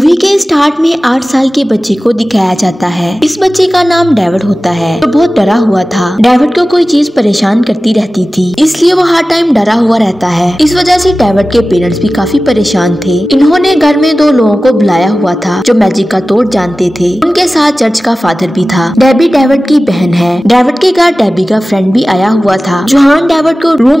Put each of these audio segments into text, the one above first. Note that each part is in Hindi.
मूवी के स्टार्ट में आठ साल के बच्चे को दिखाया जाता है। इस बच्चे का नाम डेविड होता है। जो तो बहुत डरा हुआ था। डेविड को कोई चीज़ परेशान करती रहती थी। इसलिए वो हर टाइम डरा हुआ रहता है। इस वजह से डेविड के पेरेंट्स भी काफ़ी परेशान थे। इन्होंने घर में दो लोगों को बुलाया हुआ था, जो मैजिक का तोड़ जानते थे। उनके साथ चर्च का फादर भी था। डेबी डेविड की बहन है। डेविड के घर डेबी का फ्रेंड भी आया हुआ था जोहान डेविड को रूम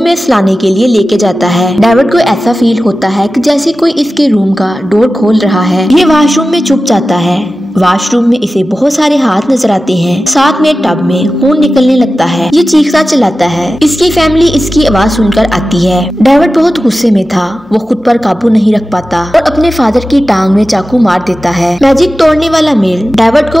में सुलाने के लिए लेके जाता है। डेविड को ऐसा फील होता है की जैसे कोई इसके रूम का डोर खोल रहा है। ये वॉशरूम में छुप जाता है। वॉशरूम में इसे बहुत सारे हाथ नज़र आते हैं। साथ में टब में खून निकलने लगता है। ये चीखता चलाता है। इसकी फैमिली इसकी आवाज़ सुनकर आती है। डेविड बहुत गुस्से में था। वो खुद पर काबू नहीं रख पाता और अपने फादर की टांग में चाकू मार देता है। मैजिक तोड़ने वाला मेल डेविड को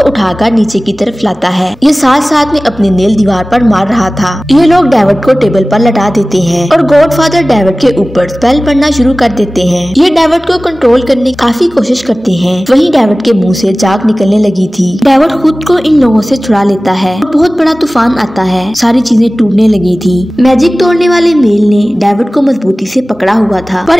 उठाकर नीचे की तरफ़ लाता है। ये साथ साथ में अपने नेल दीवार पर मार रहा था। ये लोग डेविड को टेबल पर लटा देते हैं और गॉड फादर डेविड के ऊपर स्पेल पढ़ना शुरू कर देते हैं। ये डेविड को कंट्रोल करने की काफ़ी कोशिश करते हैं। वही डेविड के मुँह से जाग निकलने लगी थी। डेविड खुद को इन लोगों से छुड़ा लेता है बहुत बड़ा तूफ़ान आता है। सारी चीज़ें टूटने लगी थी। मैजिक तोड़ने वाले मेल ने डेविड को मजबूती से पकड़ा हुआ था, पर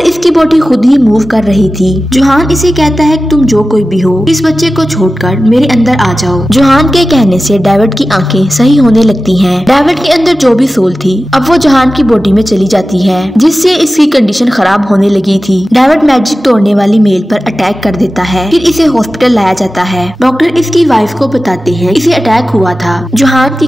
इसकी बॉडी खुद ही मूव कर रही थी। जोहान इसे कहता है, तुम जो कोई भी हो, इस बच्चे को छोड़कर मेरे अंदर आ जाओ। जोहान के कहने से डेविड की आँखें सही होने लगती हैं। डेविड के अंदर जो भी सोल थी, अब वो जोहान की बॉडी में चली जाती है, जिससे इसकी कंडीशन खराब होने लगी थी। डेविड मैजिक तोड़ने वाली मेल पर अटैक कर देता है, फिर इसे हॉस्पिटल लाया जाता है। डॉक्टर इसकी वाइफ को बताते हैं, इसे अटैक हुआ था जोहान की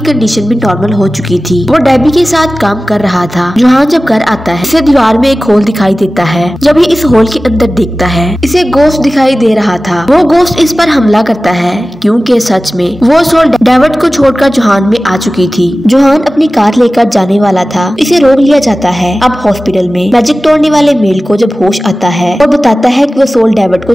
कंडीशन भी नॉर्मल हो चुकी थी। वो डेबी के साथ काम कर रहा था जोहान जब घर आता है, इसे दीवार में एक होल दिखाई देता है, जब ये इस होल के अंदर देखता है। इसे गोश्त दिखाई दे रहा था। वो गोश्त इस पर हमला करता है, क्योंकि सच में, वो सोल डेविड को छोड़कर जोहान में आ चुकी थी। जोहान अपनी कार लेकर जाने वाला था। इसे रोक लिया जाता है। अब हॉस्पिटल में मैजिक तोड़ने वाले मेल को जब होश आता है और बताता है कि वो सोल डेविड को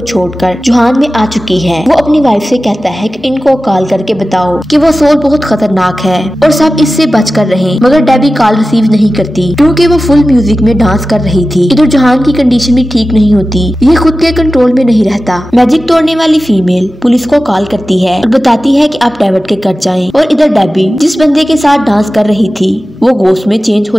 छोड़कर जोहान में आ चुकी है। वो अपनी वाइफ से कहता है कि इनको कॉल करके बताओ कि वो सोल बहुत खतरनाक है और सब इससे बच कर रहे। मगर डेबी कॉल रिसीव नहीं करती, क्योंकि वो फुल म्यूज़िक में डांस कर रही थी। इधर जहान की कंडीशन भी ठीक नहीं होती। ये खुद के कंट्रोल में नहीं रहता। मैजिक तोड़ने वाली फीमेल पुलिस को कॉल करती है और बताती है की आप डेविड के घर जाए। और इधर डेबी जिस बंदे के साथ डांस कर रही थी, वो गोश्त में चेंज हो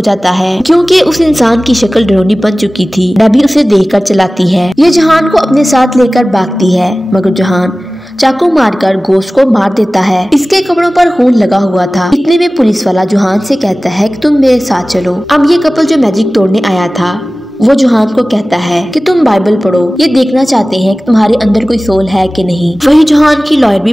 जाता है, क्योंकि उस इंसान की शक्ल डरोनी बन चुकी थी। डेबी उसे देखकर चलाती है। ये जहान को अपने साथ लेकर भागती है, मगर जहान चाकू मारकर गोश्त को मार देता है। इसके कपड़ों पर खून लगा हुआ था। इतने में पुलिस वाला जुहान से कहता है कि तुम मेरे साथ चलो। अब ये कपल जो मैजिक तोड़ने आया था वो जुहान को कहता है कि तुम बाइबल पढ़ो, ये देखना चाहते हैं कि तुम्हारे अंदर कोई सोल है कि नहीं। वही जुहान की लॉयर भी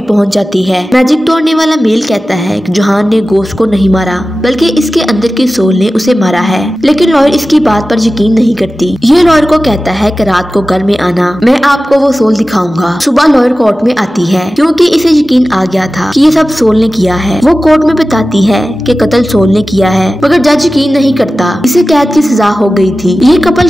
पहुँच जाती है। मैजिक तोड़ने वाला मेल कहता है कि जुहान ने गोश्त को नहीं मारा, बल्कि इसके अंदर की सोल ने उसे मारा है। लेकिन लॉयर इसकी बात पर यकीन नहीं करती। ये लॉयर को कहता है कि रात को घर में आना, मैं आपको वो सोल दिखाऊँगा। सुबह लॉयर कोर्ट में आती है, क्योंकि इसे यकीन आ गया था कि ये सब सोल ने किया है। वो कोर्ट में बताती है कि कत्ल सोल ने किया है, मगर जज यकीन नहीं करता। इसे कैद की सजा हो गई थी। ये कपल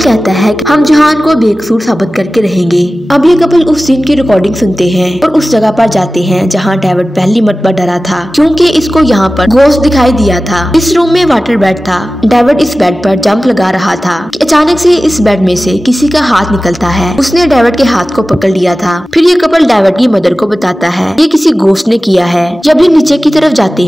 कहता है कि हम जहान को बेकसूर साबित करके रहेंगे। अब ये कपल उस सीन की रिकॉर्डिंग सुनते हैं और उस जगह पर जाते हैं जहाँ डेविड पहली मरतबा डरा था, क्योंकि इसको यहाँ पर गोश्त दिखाई दिया था। इस रूम में वाटर बेड था। डेविड इस बेड पर जंप लगा रहा था अचानक से इस बेड में से किसी का हाथ निकलता है। उसने डेविड के हाथ को पकड़ लिया था। फिर ये कपल डेविड की मदर को बताता है, ये किसी गोश्त ने किया है। जब ये नीचे की तरफ़ जाते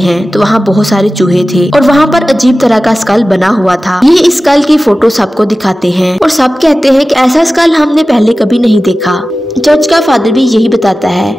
हैं तो वहाँ बहुत सारे चूहे थे और वहाँ पर अजीब तरह का स्कल बना हुआ था। ये स्कल की फ़ोटो सबको दिखाते हैं और सब कहते हैं कि ऐसा स्कल हमने पहले कभी नहीं देखा। चर्च का फादर भी यही बताता है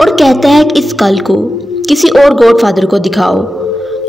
और कहता है कि इस स्कल को किसी और गॉड फादर को दिखाओ,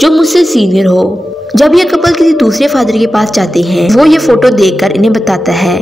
जो मुझसे सीनियर हो। जब ये कपल किसी दूसरे फादर के पास जाते हैं, वो ये फ़ोटो देखकर इन्हें बताता है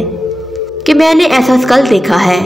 कि मैंने ऐसा स्कल देखा है,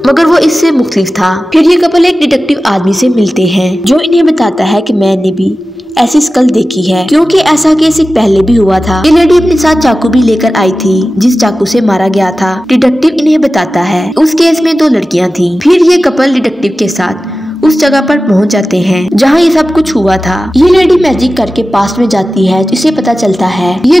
मगर वो इससे मुख्तलिफ़ था। फिर ये कपल एक डिटेक्टिव आदमी से मिलते हैं, जो इन्हें बताता है कि मैंने भी ऐसी स्कल देखी है। क्योंकि ऐसा केस एक पहले भी हुआ था। ये लेडी अपने साथ चाकू भी लेकर आई थी, जिस चाकू से मारा गया था। डिटेक्टिव इन्हें बताता है। उस केस में दो लड़कियाँ थी। फिर ये कपल डिटेक्टिव के साथ उस जगह पर पहुँच जाते हैं, जहाँ ये सब कुछ हुआ था। ये लेडी मैजिक करके पास में जाती है, जिसे पता चलता है। ये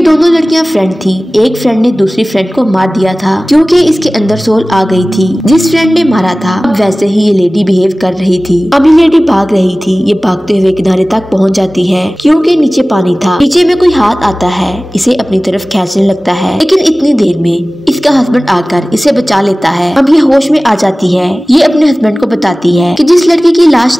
दोनों लड़कियाँ फ्रेंड थी। एक फ्रेंड ने दूसरी फ्रेंड को मार दिया था, क्योंकि इसके अंदर सोल आ गई थी। जिस फ्रेंड ने मारा था, अब वैसे ही ये लेडी बिहेव कर रही थी। अब ये लेडी भाग रही थी। ये भागते हुए किनारे तक पहुँच जाती है, क्यूँकी नीचे पानी था। नीचे में कोई हाथ आता है, इसे अपनी तरफ़ खेचने लगता है। लेकिन इतनी देर में इसका हस्बैंड आकर इसे बचा लेता है। अब ये होश में आ जाती है। ये अपने हस्बैंड को बताती है कि जिस लड़की की लाश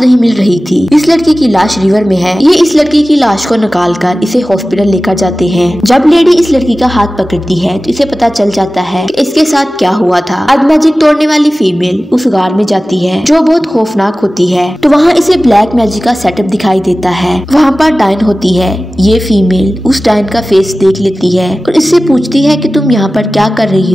नहीं मिल रही थी। इस लड़की की लाश रिवर में है। ये इस लड़की की लाश को निकाल कर इसे हॉस्पिटल लेकर जाते हैं। जब लेडी इस लड़की का हाथ पकड़ती है तो इसे पता चल जाता है कि इसके साथ क्या हुआ था। अब मैजिक तोड़ने वाली फीमेल उस गार में जाती है, जो बहुत खौफनाक होती है। तो वहाँ इसे ब्लैक मैजिक का सेटअप दिखाई देता है। वहाँ पर डाइन होती है। ये फीमेल उस डाइन का फेस देख लेती है और इससे पूछती है की तुम यहाँ पर क्या कर रही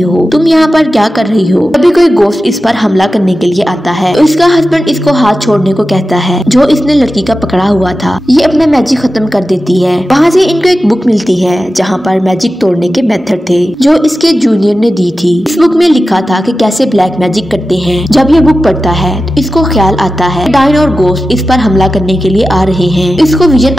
हो? तुम यहाँ पर क्या कर रही हो? अभी कोई गोश्त इस पर हमला करने के लिए आता है। तो इसका हस्बैंड इसको हाथ छोड़ने को कहता है, जो इसने लड़की का पकड़ा हुआ था। ये अपना मैजिक खत्म कर देती है। वहाँ से इनको एक बुक मिलती है, जहाँ पर मैजिक तोड़ने के मेथड थे, जो इसके जूनियर ने दी थी। इस बुक में लिखा था कि कैसे ब्लैक मैजिक करते हैं। जब ये बुक पढ़ता है तो इसको ख्याल आता है डाइन और गोश्त इस पर हमला करने के लिए आ रहे हैं। इसको विजन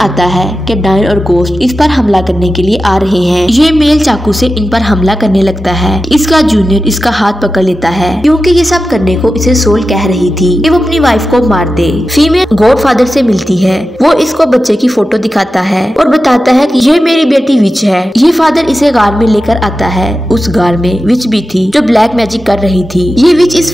आता है कि डाइन और गोश्त इस पर हमला करने के लिए आ रहे हैं। ये मेल चाकू से इन पर हमला करने लगता है। इसका जूनियर इसका हाथ पकड़ लेता है, क्योंकि ये सब करने को इसे सोल कह रही थी। वो अपनी वाइफ को मार दे फीमेल गॉड फादर से मिलती है। वो इसको बच्चे की फ़ोटो दिखाता है और बताता है कि ये मेरी बेटी विच है। ये फादर इसे गार में लेकर आता है। उस गार में विच भी थी जो ब्लैक मैजिक कर रही थी। ये विच इस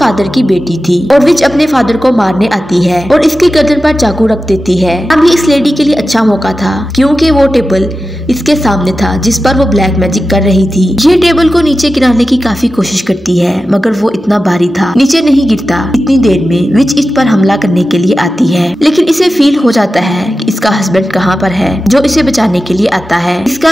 फादर की बेटी थी और विच अपने फादर को मारने आती है और इसकी गर्दन पर चाकू रख देती है। अब ये इस लेडी के लिए अच्छा मौका था, क्योंकि वो टेबल इसके सामने था, जिस पर वो ब्लैक मैजिक कर रही थी। ये टेबल को नीचे गिराने की काफ़ी कोशिश करती है, मगर वो इतना भारी था। नीचे नहीं गिरता, इतनी देर में विच इस पर हमला करने के लिए आती है। लेकिन इसे फील हो जाता है कि इसका हस्बैंड कहाँ पर है, जो इसे बचाने के लिए आता है। इसका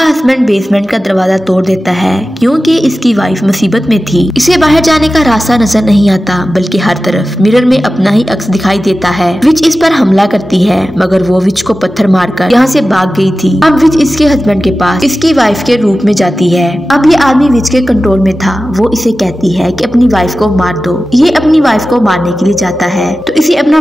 हस्बैंड बेसमेंट का दरवाज़ा तोड़ देता है, क्योंकि इसकी वाइफ मुसीबत में थी। इसे बाहर जाने का रास्ता नज़र नहीं आता, बल्कि हर तरफ़ मिरर में अपना ही अक्स दिखाई देता है। विच इस पर हमला करती है, मगर वो विच को पत्थर मारकर यहाँ से भाग गई थी। अब विच इसके हस्बैंड के पास इसकी वाइफ के रूप में जाती है। अब ये आदमी विच के कंट्रोल में था, वो इसे कहती है कि अपनी वाइफ को मार दो। ये अपनी वाइफ को मारने के लिए जाता है। तो इसे अपना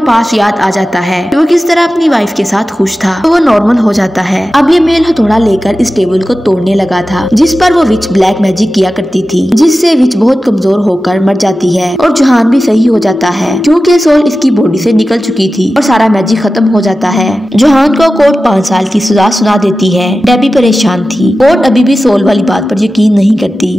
पास याद आ जाता है। वो किस तरह अपनी वाइफ के साथ खुश था। तो वो नॉर्मल हो जाता है। अब ये मेल हथौड़ा लेकर इस टेबल को तोड़ने लगा था, जिस पर वो विच ब्लैक मैजिक किया करती थी, जिससे विच बहुत कमज़ोर होकर मर जाती है और जुहान भी सही हो जाता है। क्योंकि सोल इसकी बॉडी से निकल चुकी थी और सारा मैजिक खत्म हो जाता है। जुहान को कोर्ट पाँच साल की सजा सुना देती है। डेबी परेशान थी। कोर्ट अभी भी सोल वाली बात पर यकीन नहीं करती।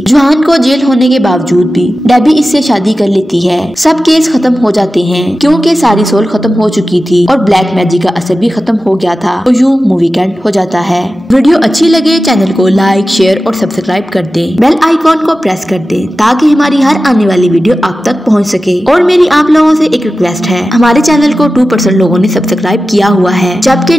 जुहान को जेल होने के बावजूद भी डेबी इससे शादी कर लेती है। सब केस खत्म हो जाते हैं, क्योंकि सारी सोल खत्म हो चुकी थी और ब्लैक मैजिक का असर भी खत्म हो गया था। तो यूँ मूवी कैंड हो जाता है। वीडियो अच्छी लगे, चैनल को लाइक शेयर और सब्सक्राइब कर दे। बेल आइकॉन को प्रेस कर दे, ताकि हमारी हर आने वाली वीडियो आप तक पहुँच सके। और मेरी आप लोगों से एक रिक्वेस्ट है। हमारे चैनल को टू परसेंट लोगों ने सब्सक्राइब किया हुआ है, जबकि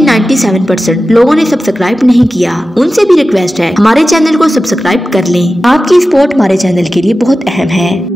97 परसेंट लोगों ने सब्सक्राइब नहीं किया। उनसे भी रिक्वेस्ट है। हमारे चैनल को सब्सक्राइब कर लें। आपकी सपोर्ट हमारे चैनल के लिए बहुत अहम है।